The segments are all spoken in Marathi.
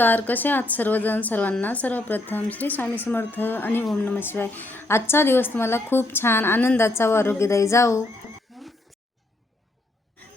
नमस्कार. कसे आहात सर्वजण? सर्वांना सर्वप्रथम श्री स्वामी समर्थ आणि ओम नम शिवाय. आजचा दिवस तुम्हाला खूप छान आनंदाचा व आरोग्यदायी जाओ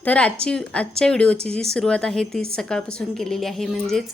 तर आजची आजच्या व्हिडिओची जी सुरुवात आहे ती सकाळपासून केलेली आहे. म्हणजेच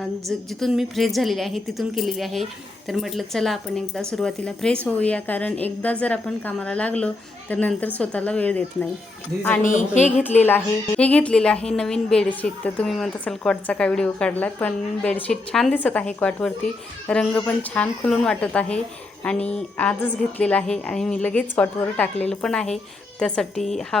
ज जिथून मी फ्रेश झालेली आहे तिथून केलेली आहे तर म्हटलं चला आपण एकदा सुरुवातीला फ्रेश होऊया. कारण एकदा जर आपण कामाला लागलो तर नंतर स्वतःला वेळ देत नाही. आणि हे घेतलेलं आहे हे घेतलेलं आहे नवीन बेडशीट. तर तुम्ही म्हणत असाल कॉटचा काय व्हिडिओ काढला पण बेडशीट छान दिसत आहे कॉटवरती. रंग पण छान खुलून वाटत आहे आणि आजच घेतलेला आहे आणि मी लगेच कॉटवर टाकलेलं पण आहे. त्यासाठी हा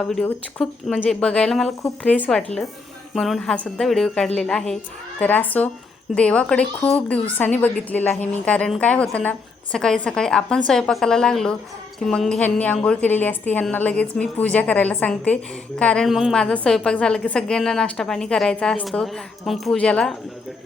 व्हिडिओ खूप म्हणजे बघायला मला खूप फ्रेश वाटलं. म्हणून हा सुद्धा व्हिडिओ काढलेला आहे. तर असो देवाकडे खूप दिवसांनी बघितलेलं आहे मी. कारण काय होतं ना सकाळी सकाळी आपण स्वयंपाकाला लागलो की मग ह्यांनी आंघोळ केलेली असते ह्यांना लगेच मी पूजा करायला सांगते. कारण मग माझा स्वयंपाक झाला की सगळ्यांना नाश्ता पाणी करायचा असतो. मग पूजाला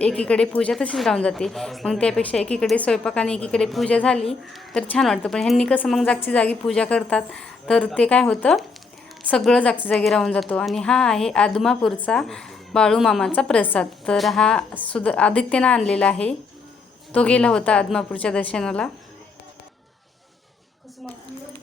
एकीकडे पूजा तशीच राहून जाते. मग त्यापेक्षा एकीकडे स्वयंपाक आणि एकीकडे पूजा झाली तर छान वाटतं. पण ह्यांनी कसं मग जागची जागी पूजा करतात तर ते काय होतं सगळं जागची जागी राहून जातो. आणि हा आहे आदमापूरचा बाळूमामाचा प्रसाद. तर हा सुद आदित्यनं आणलेला आहे. तो गेला होता आदमापूरच्या दर्शनाला.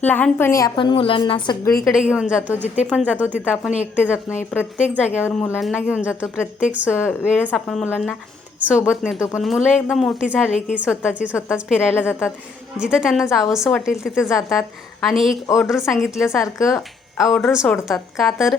लहानपणी आपण मुलांना सगळीकडे घेऊन जातो. जिथे पण जातो तिथं आपण एकटे जात नाही. प्रत्येक जागेवर मुलांना घेऊन जातो. प्रत्येक स वेळेस आपण मुलांना सोबत नेतो. पण मुलं एकदा मोठी झाली की स्वतःची स्वतःच फिरायला जातात. जिथं त्यांना जावंसं वाटेल तिथं जातात आणि एक ऑर्डर सांगितल्यासारखं ऑर्डर सोडतात. का तर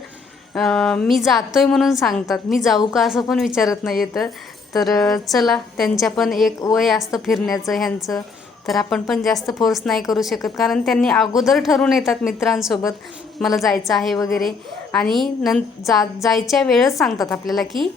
मी जातो आहे म्हणून सांगतात. मी जाऊ का असं पण विचारत नाही येतं तर चला त्यांच्या पण एक वय असतं फिरण्याचं ह्यांचं. तर आपण पण जास्त फोर्स नाही करू शकत. कारण त्यांनी अगोदर ठरवून येतात मित्रांसोबत मला जायचं आहे वगैरे. आणि नं जा जायच्या वेळच सांगतात आपल्याला की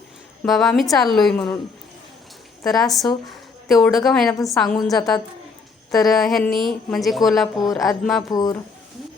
बाबा आम्ही चाललो आहे म्हणून. तर असो तेवढं का व्हायना पण सांगून जातात. तर ह्यांनी म्हणजे कोल्हापूर आदमापूर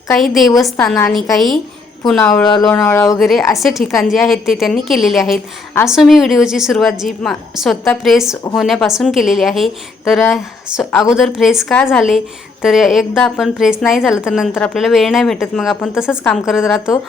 काही देवस्थानं आणि काही पुनावळा लोणावळा वगैरे असे ठिकाण जे आहेत ते त्यांनी केलेले आहेत. असं मी व्हिडिओची सुरुवात जी मा स्वतः प्रेस होण्यापासून केलेली आहे तर स अगोदर प्रेस का झाले? तर एकदा आपण प्रेस नाही झालं तर नंतर आपल्याला वेळ नाही भेटत. मग आपण तसंच काम करत राहतो.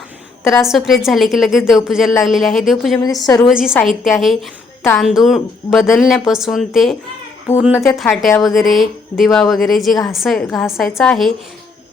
तर असं प्रेस झाले की लगेच देवपूजेला लागलेले आहे. देवपूजेमध्ये सर्व जी साहित्य आहे तांदूळ बदलण्यापासून ते पूर्ण त्या थाट्या वगैरे दिवा वगैरे जे घास घासायचं आहे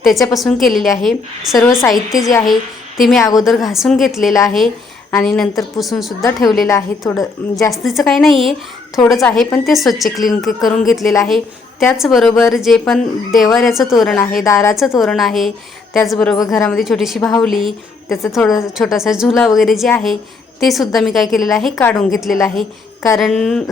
त्याच्यापासून केलेले आहे. सर्व साहित्य जे आहे ते मी अगोदर घासून घेतलेलं आहे आणि नंतर पुसूनसुद्धा ठेवलेलं आहे. थोडं म्हणजे जास्तीचं काही नाही आहे थोडंच आहे पण ते स्वच्छ क्लीन करून घेतलेलं आहे. त्याचबरोबर जे पण देवाऱ्याचं तोरण आहे दाराचं तोरण आहे त्याचबरोबर घरामध्ये छोटीशी भावली त्याचं थोडं छोटासा झुला वगैरे जे आहे ते सुद्धा मी काय केलेलं आहे काढून घेतलेलं आहे. कारण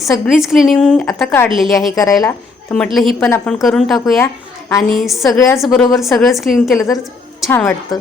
सगळीच क्लिनिंग आता काढलेली आहे करायला. तर म्हटलं ही पण आपण करून टाकूया आणि सगळ्याच बरोबर सगळंच क्लीन केलं तर छान वाटतं.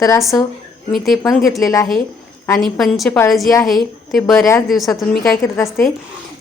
तर असं मी ते पण घेतलेलं आहे. आणि पंचपाळ जी आहे ते बऱ्याच दिवसातून मी काय करत असते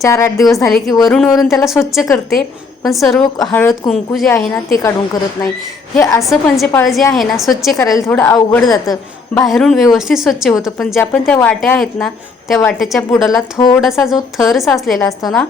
चार आठ दिवस झाले की वरून वरून त्याला स्वच्छ करते पण सर्व हळद कुंकू जे आहे ना ते काढून करत नाही. हे असं पंचपाळ जे आहे ना स्वच्छ करायला थोडं अवघड जातं. बाहेरून व्यवस्थित स्वच्छ होतं पण ज्या पण त्या वाट्या आहेत ना त्या वाट्याच्या बुडाला थोडासा जो थर साचलेला असतो ना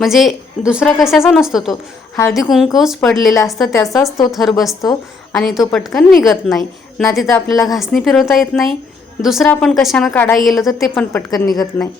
म्हणजे दुसरा कशाचा नसतो तो. हळदी कुंकूच पडलेला असतं त्याचाच तो थर बसतो आणि तो पटकन निघत नाही. ना तिथं आपल्याला घासणी फिरवता येत नाही. दुसरं आपण कशानं काढायला गेलं तर ते पण पटकन निघत नाही.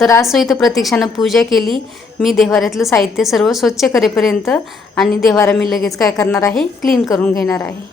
तर असं इथं प्रतीक्षानं पूजा केली. मी देवाऱ्यातलं साहित्य सर्व स्वच्छ करेपर्यंत आणि देवारा मी लगेच काय करणार आहे? क्लीन करून घेणार आहे.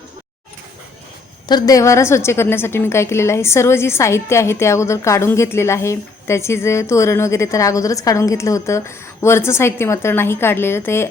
तर देवारा स्वच्छ करण्यासाठी मी काय केलेलं आहे? सर्व जी साहित्य आहे ते अगोदर काढून घेतलेलं आहे. त्याची जे तोरण वगैरे तर अगोदरच काढून घेतलं होतं. वरचं साहित्य मात्र नाही काढलेलं. ते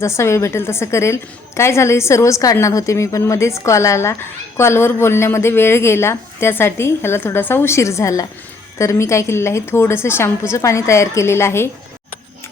जसा वेळ भेटेल तसं करेल. काय झालं सर्वच काढणार होते मी पण मध्येच कॉल आला. कॉलवर बोलण्यामध्ये वेळ गेला. त्यासाठी ह्याला थोडासा उशीर झाला. तर मी काय केलेलं आहे थोडंसं शॅम्पूचं पाणी तयार केलेलं आहे.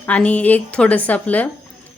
आणि एक थोडंसं आपलं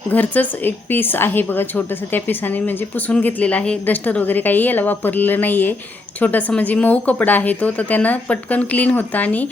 घरचंच एक पीस आहे बघा छोटंसं. त्या पिसाने म्हणजे पुसून घेतलेलं आहे. डस्टर वगैरे काही याला वापरलेलं नाही आहे छोटासा म्हणजे मऊ कपडा आहे तो तर त्यानं पटकन क्लीन होतं आणि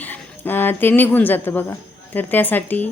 ते निघून जातं बघा. तर त्यासाठी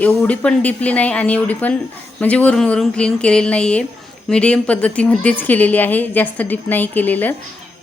एवढी पण डीपली नाही आणि एवढी पण म्हणजे वरून वरून क्लीन केलेली नाही आहे मीडियम पद्धतीमध्येच केलेली आहे. जास्त डीप नाही केलेलं.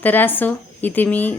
तर असं इथे मी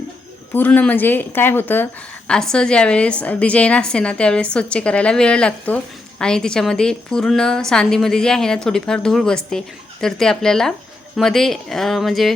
पूर्ण म्हणजे काय होतं असं ज्यावेळेस डिझाईन असते ना त्यावेळेस स्वच्छ करायला वेळ लागतो आणि तिच्यामध्ये पूर्ण सांदीमध्ये जे आहे ना थोडीफार धूळ बसते. तर ते आपल्याला मध्ये म्हणजे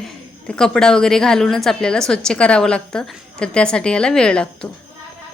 ते कपडा वगैरे घालूनच आपल्याला स्वच्छ करावं लागतं. तर त्यासाठी ह्याला वेळ लागतो.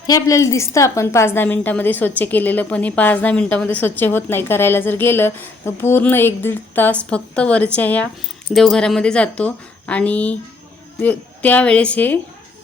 हे आपल्याला दिसतं आपण पाच दहा मिनटामध्ये स्वच्छ केलेलं पण हे पाच दहा मिनटामध्ये स्वच्छ होत नाही. करायला जर गेलं तर पूर्ण एक दीड तास फक्त वरच्या ह्या देवघरामध्ये जातो आणि त्यावेळेस हे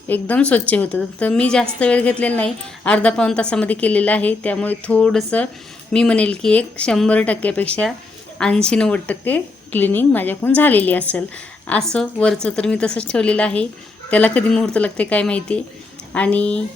एकदम स्वच्छ होतं. तर मी जास्त वेळ घेतलेला नाही अर्धा पाऊण तासामध्ये केलेलं आहे. त्यामुळे थोडंसं मी म्हणेल की एक शंभर टक्क्यापेक्षा ऐंशी नव्वद टक्के क्लिनिंग माझ्याकडून झालेली असेल. असं वरचं तर मी तसंच ठेवलेलं आहे. त्याला कधी मुहूर्त लागते काय माहिती? आणि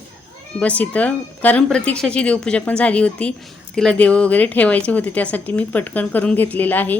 बस इथं. कारण प्रतीक्षाची देवपूजा पण झाली होती. तिला देव वगैरे ठेवायचे होते त्यासाठी मी पटकन करून घेतलेलं आहे.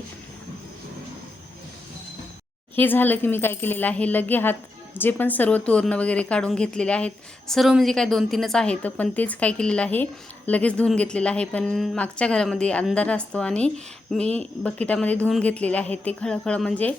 हे झालं की मी काय केलेलं आहे लगे हात जे पण सर्व तोरणं वगैरे काढून घेतलेले आहेत सर्व म्हणजे काय दोन तीनच आहेत पण तेच काय केलेलं आहे लगेच धुवून घेतलेलं आहे. पण मागच्या घरामध्ये अंधार असतो आणि मी बकेटामध्ये धुवून घेतलेले आहे ते खळखळ म्हणजे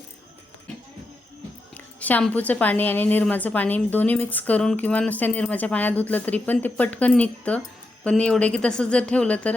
शॅम्पूचं पाणी आणि निरमाचं पाणी दोन्ही मिक्स करून किंवा नुसत्या निरमाच्या पाण्यात धुतलं तरी पण ते पटकन निघतं. पण एवढे की तसंच जर ठेवलं तर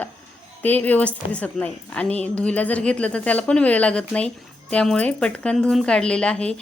ते व्यवस्थित दिसत नाही. आणि धुईला जर घेतलं तर त्याला पण वेळ लागत नाही. त्यामुळे पटकन धुवून काढलेलं आहे.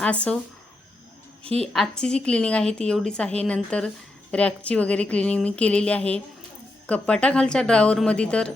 असो ही आजची जी क्लिनिंग आहे ती एवढीच आहे. नंतर रॅकची वगैरे क्लिनिंग मी केलेली आहे. कपाटाखालच्या ड्रावरमध्ये तर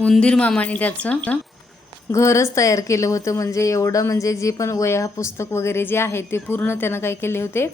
उंदीर मामाने त्याचं घरच तयार केलं होतं. म्हणजे एवढं म्हणजे जे पण वया पुस्तक वगैरे जे आहे ते पूर्ण त्यानं काय केले होते?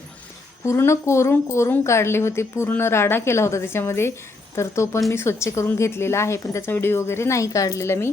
पूर्ण कोरून कोरून काढले होते. पूर्ण राडा केला होता त्याच्यामध्ये. तर तो पण मी स्वच्छ करून घेतलेला आहे पण त्याचा व्हिडिओ वगैरे नाही काढलेला मी.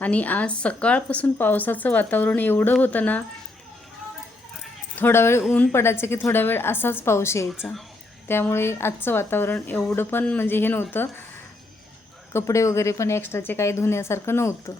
आणि आज सकाळपासून पावसाचं वातावरण एवढं होतं ना थोडा वेळ ऊन पडायचं की थोडा वेळ असाच पाऊस यायचा. त्यामुळे आजचं वातावरण एवढं पण म्हणजे हे नव्हतं. कपडे वगैरे पण एक्स्ट्राचे काही धुण्यासारखं नव्हतं.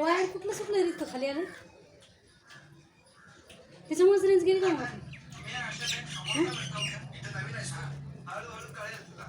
वायर कुठलं सुटलं रिक्त खाली आलं? त्याच्यामुळेच रेंज गेली का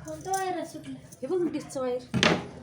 कोणतं वायर आहे सुटलं? हे बघ डिस्कचं wire.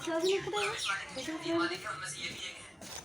Aşağıda ne kadar var? Bakın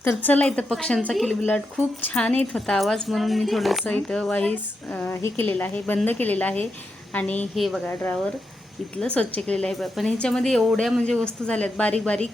तर चला इथं पक्ष्यांचा किलबिलाट. खूप छान येत होता आवाज म्हणून मी थोडंसं इथं वाईस हे केलेलं आहे बंद केलेलं आहे. आणि हे बघा ड्रावर इथलं स्वच्छ केलेलं आहे. पण ह्याच्यामध्ये एवढ्या म्हणजे वस्तू झाल्यात बारीक बारीक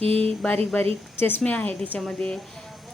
की बारीक बारीक चष्मे आहेत ह्याच्यामध्ये.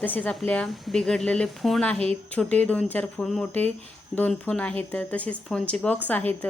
तसेच आपल्या बिघडलेले फोन आहेत छोटे दोन चार फोन मोठे दोन फोन आहेत. तसेच फोनचे बॉक्स आहेत.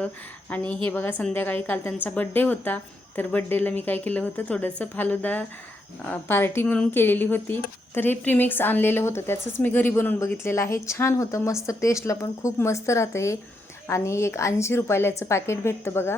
आणि हे बघा संध्याकाळी काल त्यांचा बड्डे होता. तर बड्डेला मी काय केलं होतं थोडंसं फालुदा पार्टी म्हणून केलेली होती. तर हे प्रीमिक्स आणलेलं होतं. त्याचंच मी घरी बनवून बघितलेलं आहे. छान होतं. मस्त टेस्टला पण खूप मस्त राहतं हे. आणि एक ऐंशी रुपयाला याचं पॅकेट भेटतं बघा.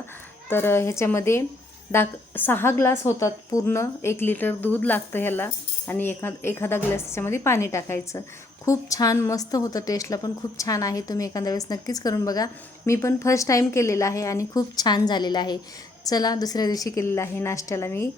तर ह्याच्यामध्ये दाक सहा ग्लास होतात पूर्ण. एक लिटर दूध लागतं ह्याला. आणि एखाद एखादा ग्लास त्याच्यामध्ये पाणी टाकायचं. खूप छान मस्त होतं. टेस्टला पण खूप छान आहे. तुम्ही एखाद्या वेळेस नक्कीच करून बघा. मी पण फर्स्ट टाईम केलेलं आहे आणि खूप छान झालेलं आहे. चला दुसऱ्या दिवशी केलेलं आहे नाश्त्याला मी.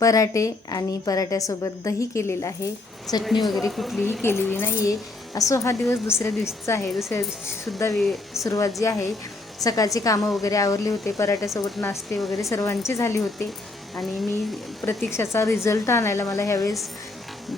पराठे आणि पराठ्यासोबत दही केलेलं आहे. चटणी वगैरे कुठलीही केलेली नाही आहे असो हा दिवस दुसऱ्या दिवशीचा आहे. दुसऱ्या दिवशीसुद्धा वे सुरुवात जी आहे सकाळची कामं वगैरे आवरली होते. पराठ्यासोबत नाश्ते वगैरे सर्वांचे झाले होते. आणि मी प्रतीक्षाचा रिझल्ट आणायला मला ह्यावेळेस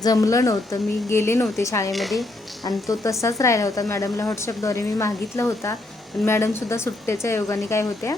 जमलं नव्हतं. मी गेले नव्हते शाळेमध्ये आणि तो तसाच राहिला होता. मॅडमला व्हॉट्सअपद्वारे मी मागितला होता. पण मॅडमसुद्धा सुट्ट्याच्या योगाने काय होत्या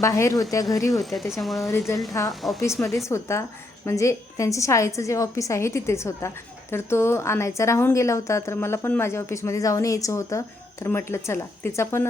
बाहेर होत्या घरी होत्या त्याच्यामुळं रिझल्ट हा ऑफिसमध्येच होता. म्हणजे त्यांच्या शाळेचं जे ऑफिस आहे तिथेच होता. तर तो आणायचा राहून गेला होता तर मला पण माझ्या ऑफिसमध्ये जाऊन यायचं होतं. तर म्हटलं चला तिचा पण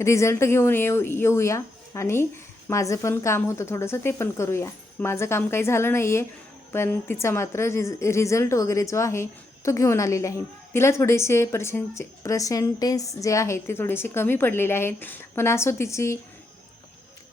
रिझल्ट घेऊन येऊ येऊया आणि माझं पण काम होतं थोडंसं ते पण करूया. माझं काम काही झालं नाही आहे पण तिचा मात्र रिज रिझल्ट वगैरे जो आहे तो घेऊन आलेला आहे. तिला थोडेसे पर्सेंटे पर्सेंटेज जे आहे ते थोडेसे कमी पडलेले आहेत. पण असो तिची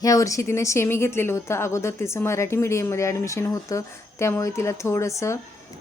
ह्या वर्षी तिने सेमी घेतलेलं होतं. अगोदर तिचं मराठी मीडियममध्ये ॲडमिशन होतं. त्यामुळे तिला थोडंसं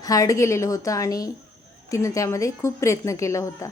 हार्ड गेलेलं होतं आणि तिनं त्यामध्ये खूप प्रयत्न केला होता.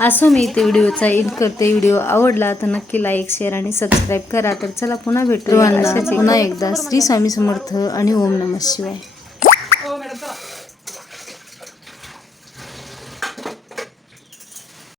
असो मी इथे व्हिडिओचा एंड करते. व्हिडिओ आवडला तर नक्की लाईक शेअर आणि सबस्क्राईब करा. तर चला पुन्हा भेटू पुन्हा एकदा. श्री स्वामी समर्थ आणि ओम नमः शिवाय.